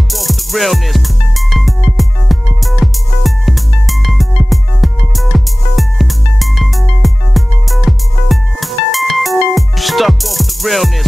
fuck off the realness. Stuck off the realness.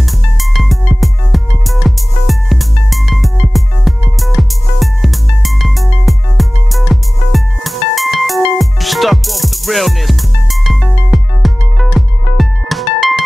Stuck off the realness.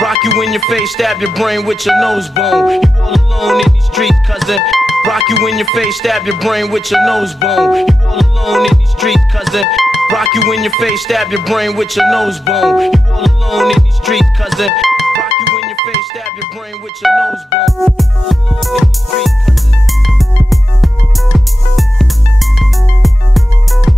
Rock you in your face, stab your brain with your nose bone. You all alone in these streets, cousin. Rock you in your face, stab your brain with your nose bone. You all alone in these streets, cousin. Rock you in your face, stab your brain with your nose bone. You all alone in these streets, cousin. Rock you in your face, stab your brain with your nose bone.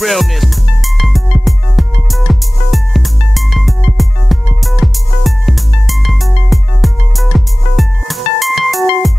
Realness.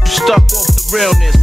Stuck off the realness.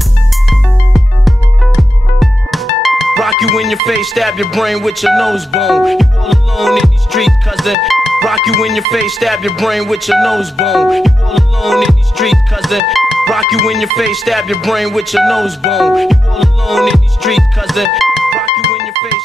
Rock you in your face, stab your brain with your nose bone. You all alone in these streets, cousin. Rock you in your face, stab your brain with your nose bone. You all alone in these streets, cousin. Rock you in your face, stab your brain with your nose bone. You all alone in these streets, cousin.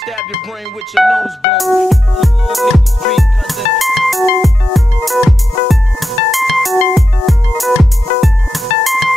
Stab your brain with your nose bone.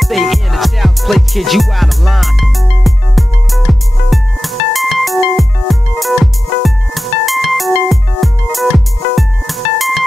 Stay in a child's place, kid, you out of line.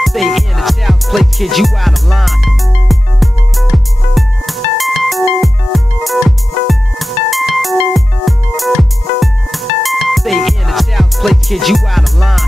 Stay in a child's place, kid, you out of line. Kid, you out of line.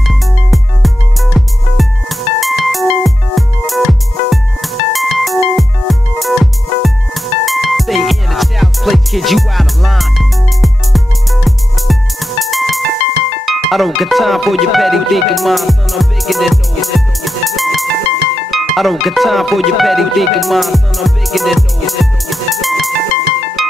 Stay in a child's place, kid, you out of line. I don't got time for your petty thinking, mine, son, I'm bigger than those. I don't got time for your petty thinking, mine, son, I'm bigger than those.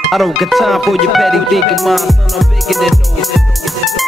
I don't got time for your petty thinking, mine, son, I'm bigger than those.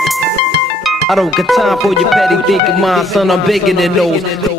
I don't got time for your petty thinking, mine, son, I'm bigger than those.